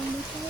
lang dito.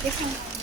Thank you.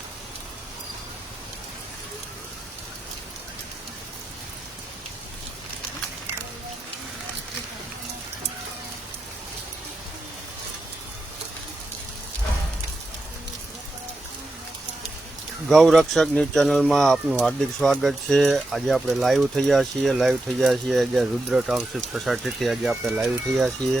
News ચેનલમાં આપનું હાર્દિક સ્વાગત છે. આજે આપણે લાઈવ થયા છીએ. લાઈવ થયા છીએ આજે રુદ્ર ટાઉનશીપ સોસાયટીથી આજે આપણે લાઈવ થયા છીએ.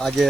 આજે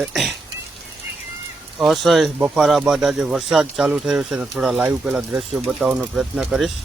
અસહ્ય બફારા બાદ આજે વરસાદ ચાલુ થયો છે અને થોડા લાઈવ પહેલાં દ્રશ્યો બતાવવાનો પ્રયત્ન કરીશ.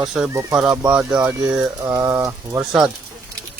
અસહ્ય બફારા બાદ આજે વરસાદ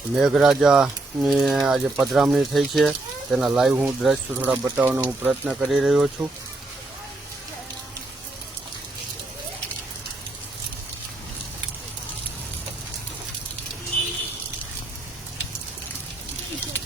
મેઘરાજાની આજે પધરામણી થઈ છે. તેના લાઈવ હું દ્રશ્ય થોડા બતાવવાનો હું પ્રયત્ન કરી રહ્યો છું.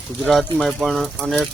ગુજરાતમાં પણ અનેક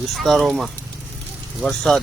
વિસ્તારોમાં વરસાદ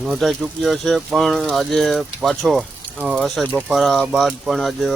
નોંધાઈ ચૂક્યો છે. પણ આજે પાછો અસહ્ય બફારા બાદ પણ આજે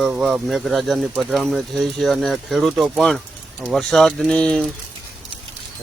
મેઘરાજાની પધરામણી થઈ છે અને ખેડૂતો પણ વરસાદની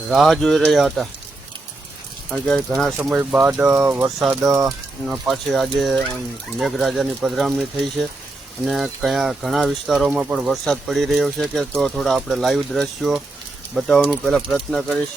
રાહ જોઈ રહ્યા હતા. કારણ કે ઘણા સમય બાદ વરસાદ પાછી આજે મેઘરાજાની પધરામણી થઈ છે અને કયા, ઘણા વિસ્તારોમાં પણ વરસાદ પડી રહ્યો છે કે તો થોડા આપણે લાઈવ દ્રશ્યો બતાવવાનું પહેલાં પ્રયત્ન કરીશ.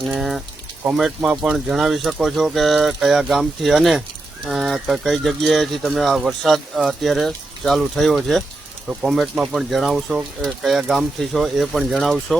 અને કોમેન્ટમાં પણ જણાવી શકો છો કે કયા ગામથી અને કઈ જગ્યાએથી તમે આ વરસાદ અત્યારે ચાલુ થયો છે, તો કોમેન્ટમાં પણ જણાવશો કયા ગામથી છો એ પણ જણાવશો.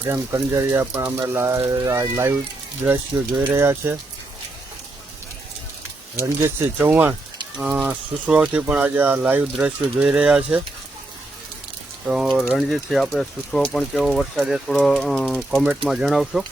પ્રેમ કંજરિયા પણ અમે લાઈવ દ્રશ્યો જોઈ રહ્યા છે. રણજીતસિંહ ચૌહાણ સુસવાથી પણ આજે આ લાઈવ દ્રશ્યો જોઈ રહ્યા છે. તો રણજીતસિંહ, આપણે સુસવો પણ કેવો વરસાદ એ થોડો કોમેન્ટમાં જણાવશો.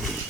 Mm-hmm.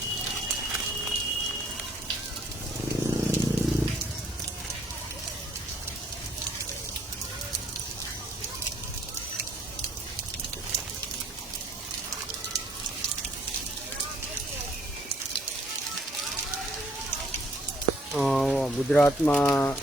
ગુજરાતમાં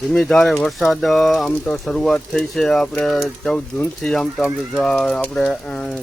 ધીમી ધારે વરસાદ આમ તો શરૂઆત થઈ છે આપણે ચૌદ જૂનથી, આમ તો આમ તો આપણે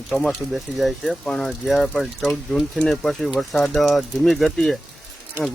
ચોમાસું બેસી જાય છે. પણ જ્યારે પણ ચૌદ જૂનથી ને પછી વરસાદ ધીમી ગતિએ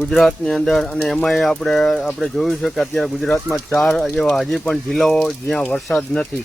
ગુજરાતની અંદર અને એમાંય આપણે આપણે જોયું છે કે અત્યારે ગુજરાતમાં ચાર એવા હજી પણ જિલ્લાઓ જ્યાં વરસાદ નથી.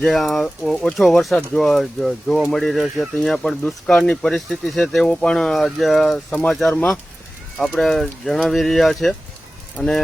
જ્યાં ઓછો વરસાદ જોવા જોવા મળી રહ્યો છે ત્યાં પણ દુષ્કાળની પરિસ્થિતિ છે તેવો પણ આજે સમાચારમાં આપણે જણાવી રહ્યા છે. અને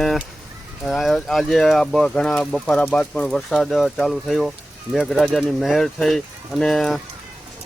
આજે આ ઘણા બફારા બાદ પણ વરસાદ ચાલુ થયો. મેઘરાજાની મહેર થઈ અને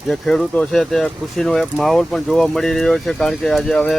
જે ખેડૂતો છે તે ખુશીનો એક માહોલ પણ જોવા મળી રહ્યો છે, કારણ કે આજે હવે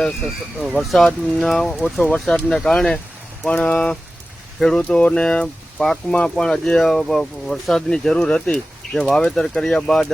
વરસાદના, ઓછો વરસાદને કારણે પણ ખેડૂતોને પાકમાં પણ આજે વરસાદની જરૂર હતી. જે વાવેતર કર્યા બાદ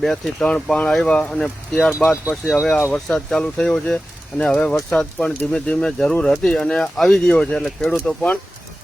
બેથી ત્રણ પાણ આવ્યા અને ત્યારબાદ પછી હવે આ વરસાદ ચાલુ થયો છે. અને હવે વરસાદ પણ ધીમે ધીમે જરૂર હતી અને આવી ગયો છે એટલે ખેડૂતો પણ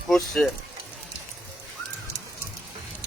ખુશ છે.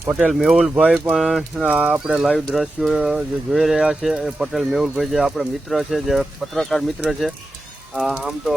પટેલ મેહુલભાઈ પણ આપણે લાઈવ દ્રશ્યો જે જોઈ રહ્યા છે, એ પટેલ મેહુલભાઈ જે આપણે મિત્ર છે, જે પત્રકાર મિત્ર છે આમ તો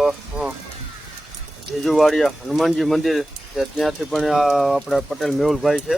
જીજુવાડિયા હનુમાનજી મંદિર છે, ત્યાંથી પણ આપણે પટેલ મેહુલભાઈ છે.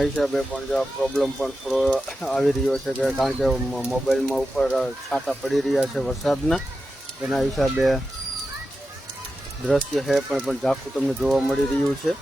આ હિસાબે પણ જો પ્રોબ્લેમ પણ થોડો આવી રહ્યો છે કે કારણ કે મોબાઈલમાં ઉપર છાંટા પડી રહ્યા છે વરસાદના, એના હિસાબે દ્રશ્ય છે પણ પણ ઝાંખું તમને જોવા મળી રહ્યું છે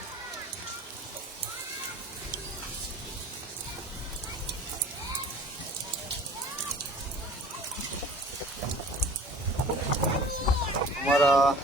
અમારા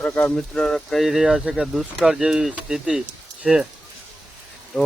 પત્રકાર મિત્ર કહી રહ્યા છે કે દુષ્કાળ જેવી સ્થિતિ છે. તો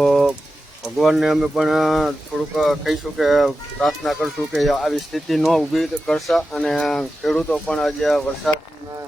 ભગવાનને અમે પણ થોડુંક કહીશું કે પ્રાર્થના કરશું કે આવી સ્થિતિ ન ઊભી કરશે અને ખેડૂતો પણ આજે વરસાદના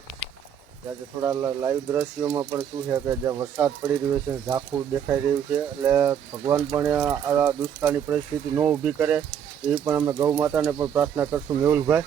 આજે થોડા લાઈવ દ્રશ્યોમાં પણ શું છે કે જે વરસાદ પડી રહ્યો છે, ઝાખું દેખાઈ રહ્યું છે, એટલે ભગવાન પણ આ દુષ્કાળની પરિસ્થિતિ ન ઊભી કરે, એવી પણ અમે ગૌ માતાને પણ પ્રાર્થના કરશું. મેહુલભાઈ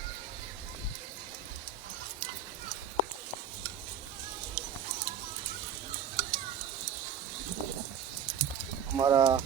અમારા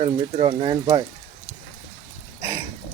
પટેલ મિત્ર નયનભાઈ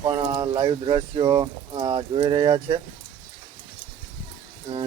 પણ લાઈવ દ્રશ્યો જોઈ રહ્યા છે.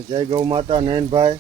જય ગૌ માતા નયનભાઈ.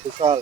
ખુશાલ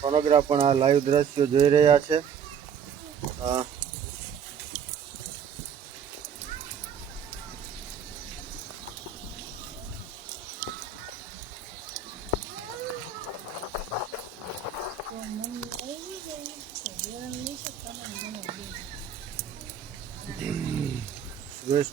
સોનગરા પણ આ લાઈવ દ્રશ્યો જોઈ રહ્યા છે.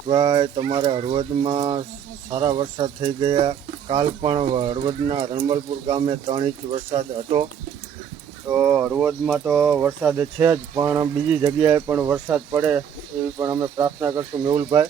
તમારા તમારે હળવદમાં સારા વરસાદ થઈ ગયા. કાલ પણ હળવદના રણમલપુર ગામે ત્રણ ઇંચ વરસાદ હતો. તો હળવદમાં તો વરસાદ છે જ, પણ બીજી જગ્યાએ પણ વરસાદ પડે એવી પણ અમે પ્રાર્થના કરશું મેહુલભાઈ.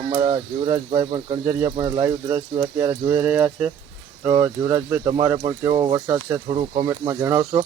અમારા જીવરાજભાઈ પણ કંજરિયા પણ લાઈવ દ્રશ્યો અત્યારે જોઈ રહ્યા છે. તો જીવરાજભાઈ, તમારે પણ કેવો વરસાદ છે થોડું કોમેન્ટમાં જણાવશો?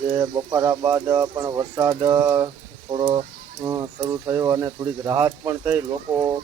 આજે બપોરા બાદ પણ વરસાદ, થોડો શરૂ થયો અને થોડીક રાહત પણ થઈ. લોકો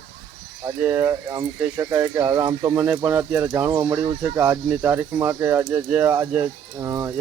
આજે આમ કહી શકાય કે હવે આમ તો મને પણ અત્યારે જાણવા મળ્યું છે કે આજની તારીખમાં કે આજે જે, આજે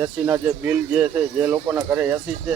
એસીના જે બિલ જે છે, જે લોકોના ઘરે એસી છે,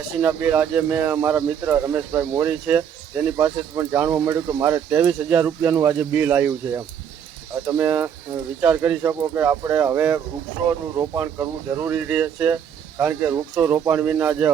એસીના બિલ આજે મેં મારા મિત્ર રમેશભાઈ મોરી છે, તેની પાસેથી પણ જાણવા મળ્યું કે મારે ત્રેવીસ હજાર રૂપિયાનું આજે બિલ આવ્યું છે એમ. તમે વિચાર કરી શકો કે આપણે હવે વૃક્ષોનું રોપણ કરવું જરૂરી રહે છે. કારણ કે વૃક્ષો રોપણ વિના જે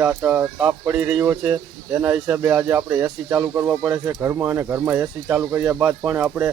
આ તાપ પડી રહ્યો છે તેના હિસાબે આજે આપણે એસી ચાલુ કરવા પડે છે ઘરમાં અને ઘરમાં એસી ચાલુ કર્યા બાદ પણ આપણે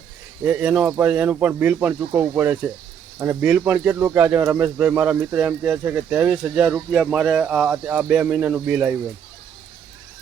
એનો એનું પણ બિલ પણ ચૂકવવું પડે છે. અને બિલ પણ કેટલું કે આજે રમેશભાઈ મારા મિત્ર એમ કહે છે કે ત્રેવીસ હજાર રૂપિયા મારે આ આ બે મહિનાનું બિલ આવ્યું એમ.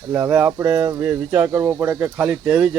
એટલે હવે આપણે વિચાર કરવો પડે કે ખાલી ત્રેવીસ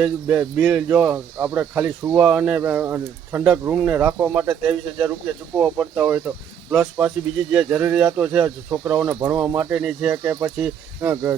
બિલ જો આપણે ખાલી સુવા અને ઠંડક રૂમને રાખવા માટે ત્રેવીસ હજાર રૂપિયા ચૂકવવા પડતા હોય તો પ્લસ પાછી બીજી જે જરૂરિયાતો છે, છોકરાઓને ભણવા માટેની છે કે પછી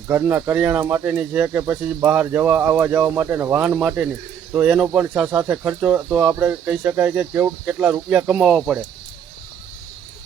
ઘરના કરિયાણા માટેની છે કે પછી બહાર જવા, આવવા જવા માટેના વાહન માટેની, તો એનો પણ સાથે ખર્ચો તો આપણે કહી શકાય કે કેવું, કેટલા રૂપિયા કમાવવા પડે.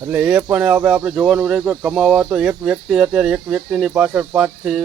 એટલે એ પણ હવે આપણે જોવાનું રહ્યું કે કમાવા તો એક વ્યક્તિ અત્યારે એક વ્યક્તિની પાછળ પાંચથી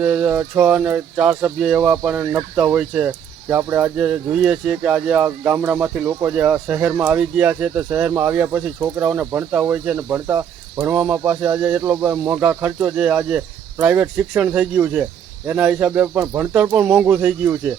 છ અને ચાર સભ્ય એવા પણ નપતા હોય છે. કે આપણે આજે જોઈએ છીએ કે આજે આ ગામડામાંથી લોકો જે શહેરમાં આવી ગયા છે, તો શહેરમાં આવ્યા પછી છોકરાઓને ભણતા હોય છે અને ભણતા ભણવામાં પાસે આજે એટલો મોંઘા ખર્ચો જે આજે પ્રાઇવેટ શિક્ષણ થઈ ગયું છે, એના હિસાબે પણ ભણતર પણ મોંઘું થઈ ગયું છે.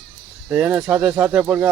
તો એને સાથે સાથે પણ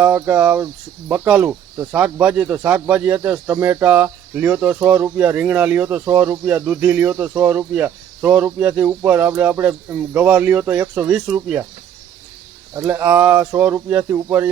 બકાલું, તો શાકભાજી તો શાકભાજી અત્યારે ટમેટા લ્યો તો સો રૂપિયા, રીંગણા લ્યો તો સો રૂપિયા, દૂધી લ્યો તો સો રૂપિયા, સો રૂપિયાથી ઉપર આપણે આપણે ગવાર લ્યો તો એકસો વીસ રૂપિયા. એટલે આ સો રૂપિયાથી ઉપર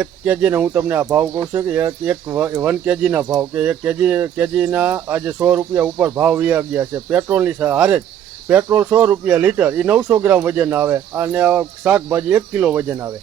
એક કેજીના હું તમને આ ભાવ કહું છું કે એક એક વન કેજીના ભાવ કે એક કેજી, કેજીના આજે સો રૂપિયા ઉપર ભાવ વ્યા ગયા છે. પેટ્રોલની હારે જ. પેટ્રોલ સો રૂપિયા લીટર એ નવસો ગ્રામ વજન આવે અને શાકભાજી એક કિલો વજન આવે.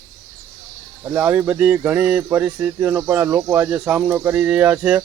એટલે આવી બધી ઘણી પરિસ્થિતિઓનો પણ આ લોકો આજે સામનો કરી રહ્યા છે.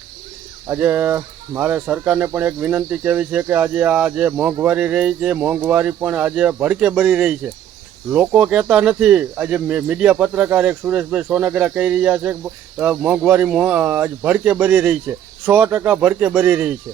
આજે મારે સરકારને પણ એક વિનંતી કહેવી છે કે આજે આ જે મોંઘવારી રહી છે, મોંઘવારી પણ આજે ભડકે ભરી રહી છે. લોકો કહેતા નથી, આજે મીડિયા પત્રકાર એક સુરેશભાઈ સોનગરા કહી રહ્યા છે મોંઘવારી આજે ભડકે ભરી રહી છે. સો ટકા ભડકે ભરી રહી છે.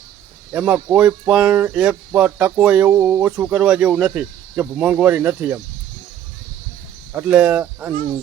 એમાં કોઈ પણ એક ટકો એવું ઓછું કરવા જેવું નથી, કે મોંઘવારી નથી એમ. એટલે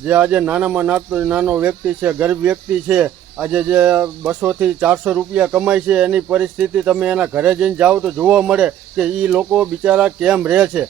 જે આજે નાનામાં નાતો, નાનો વ્યક્તિ છે, ગરીબ વ્યક્તિ છે, આજે જે બસોથી ચારસો રૂપિયા કમાય છે, એની પરિસ્થિતિ તમે એના ઘરે જઈને જાઓ તો જોવા મળે કે એ લોકો બિચારા કેમ રહે છે.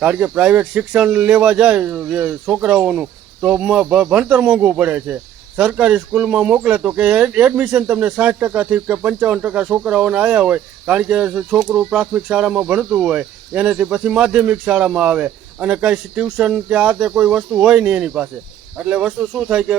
કારણ કે પ્રાઇવેટ શિક્ષણ લેવા જાય છોકરાઓનું, તો ભણતર મોંઘું પડે છે. સરકારી સ્કૂલમાં મોકલે તો કે એડમિશન તમને સાઠ ટકાથી કે પંચાવન ટકા છોકરાઓને આવ્યા હોય, કારણ કે છોકરું પ્રાથમિક શાળામાં ભણતું હોય, એનાથી પછી માધ્યમિક શાળામાં આવે, અને કંઈ ટ્યુશન કે આ તે કોઈ વસ્તુ હોય નહીં એની પાસે. એટલે વસ્તુ શું થાય કે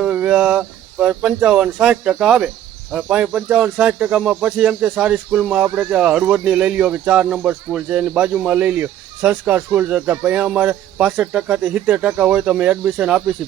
પંચાવન, સાઠ ટકા આવે. પાંચ પંચાવન, સાઠ ટકામાં પછી એમ કે સારી સ્કૂલમાં આપણે કે હળવદની લઈ લ્યો કે ચાર નંબર સ્કૂલ છે, એની બાજુમાં લઈ લ્યો. સંસ્કાર સ્કૂલ છે કે અહીંયા અમારે પાસઠ ટકાથી સિત્તેર ટકા હોય તો અમે એડમિશન આપીશું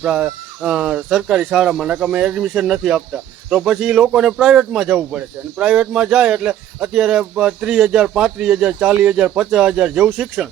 સરકારી શાળામાં, નકર અમે એડમિશન નથી આપતા. તો પછી એ લોકોને પ્રાઇવેટમાં જવું પડે છે. અને પ્રાઇવેટમાં જાય એટલે અત્યારે ત્રીસ હજાર, પાંત્રીસ હજાર, ચાલીસ હજાર, પચાસ હજાર જેવું શિક્ષણ.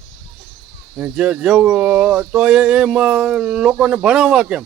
જેવું, તો એમાં લોકોને ભણાવવા કેમ?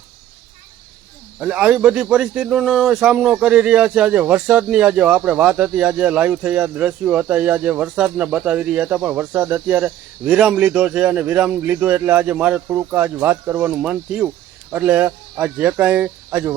એટલે આવી બધી પરિસ્થિતિનો સામનો કરી રહ્યા છે. આજે વરસાદની આજે આપણે વાત હતી. આજે લાઈવ થયા દ્રશ્યો હતા. એ આજે વરસાદને બતાવી રહ્યા હતા. પણ વરસાદ અત્યારે વિરામ લીધો છે અને વિરામ લીધો એટલે આજે મારે થોડુંક આજ વાત કરવાનું મન થયું. એટલે આ જે કાંઈ આજે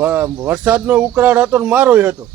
વરસાદનો ઉકળાટ હતો ને મારો હતો,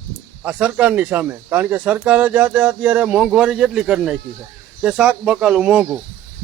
આ સરકારની સામે. કારણ કે સરકારે જ અત્યારે મોંઘવારી જેટલી કરી નાખી છે. કે શાક બકાલું મોંઘું,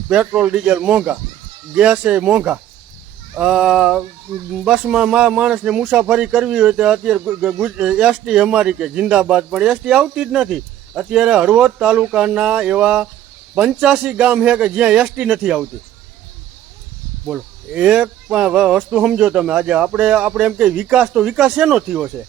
પેટ્રોલ, ડીઝલ મોંઘા, ગેસ એ મોંઘા. બસમાં માણસને મુસાફરી કરવી હોય તો અત્યારે એસટી અમારી કે જિંદાબાદ, પણ એસટી આવતી જ નથી. અત્યારે હળવદ તાલુકાના એવા પંચ્યાસી ગામ છે કે જ્યાં એસટી નથી આવતી. બોલો. એક પણ વસ્તુ સમજો તમે આજે. આપણે આપણે એમ કે વિકાસ તો વિકાસ શેનો થયો છે?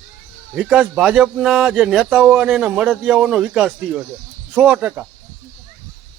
વિકાસ ભાજપના જે નેતાઓ અને એના મળતિયાઓનો વિકાસ થયો છે. સો ટકા.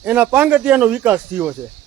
એના પાંગતિયાનો વિકાસ થયો છે.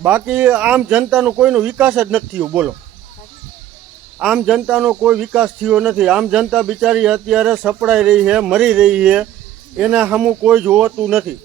બાકી આમ જનતાનો કોઈનો વિકાસ જ નથી થયો, બોલો. આમ જનતાનો કોઈ વિકાસ થયો નથી. આમ જનતા બિચારી અત્યારે સપડાઈ રહી છે, મરી રહી છે, એના સામું કોઈ જોવાતું નથી.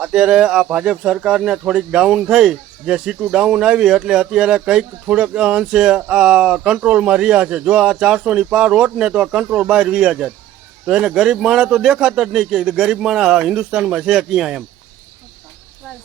અત્યારે આ ભાજપ સરકારને થોડીક ડાઉન થઈ, જે સીટું ડાઉન આવી, એટલે અત્યારે કંઈક થોડેક અંશે આ કંટ્રોલમાં રહ્યા છે. જો આ ચારસોની પાર હોત ને, તો આ કંટ્રોલ બહાર રહ્યા જાય તો એને ગરીબ માણસ તો દેખાતા જ નહીં કે ગરીબ માણસ હિન્દુસ્તાનમાં છે ક્યાં એમ.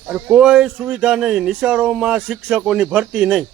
અને કોઈ સુવિધા નહીં. નિશાળોમાં શિક્ષકોની ભરતી નહીં.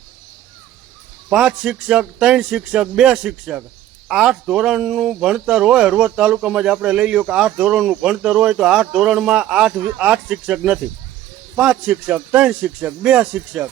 પાંચ શિક્ષક, ત્રણ શિક્ષક, બે શિક્ષક. આઠ ધોરણનું ભણતર હોય, હળવદ તાલુકામાં જ આપણે લઈ લ્યો કે આઠ ધોરણનું ભણતર હોય, તો આઠ ધોરણમાં આઠ આઠ શિક્ષક નથી. પાંચ શિક્ષક, ત્રણ શિક્ષક, બે શિક્ષક.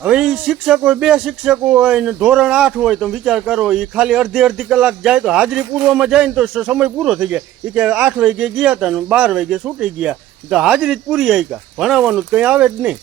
હવે એ શિક્ષક હોય, બે શિક્ષકો હોય ને ધોરણ આઠ હોય તો વિચાર કરો એ ખાલી અડધી અડધી કલાક જાય તો હાજરી પૂરવામાં જાય ને તો સમય પૂરો થઈ જાય. એ કે આઠ વાગે ગયા હતા ને બાર વાગે છૂટી ગયા. તો હાજરી જ પૂરી આવી ગયા ભણાવવાનું કંઈ આવે જ નહીં.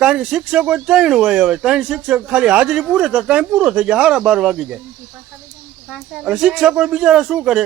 કારણ કે શિક્ષકો ત્રણ હોય હવે. ત્રણ શિક્ષક ખાલી હાજરી પૂરે તો ટાઈમ પૂરો થઈ જાય હારા બાર વાગી જાય. અને શિક્ષકો બિચારા શું કરે?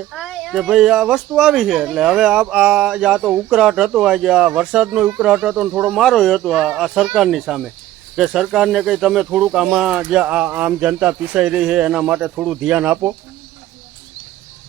કે ભાઈ આ વસ્તુ આવી છે એટલે હવે આ આ જે આ તો ઉકળાટ હતો આજે આ વરસાદનો ઉકળાટ હતો ને થોડો મારો હતો આ આ સરકારની સામે. કે સરકારને કંઈ તમે થોડુંક આમાં જે આ આમ જનતા પીસાઈ રહી છે એના માટે થોડું ધ્યાન આપો.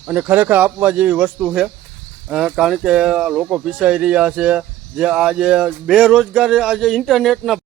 અને ખરેખર આપવા જેવી વસ્તુ છે. કારણ કે લોકો પીસાઈ રહ્યા છે. જે આજે બેરોજગારી આજે ઇન્ટરનેટના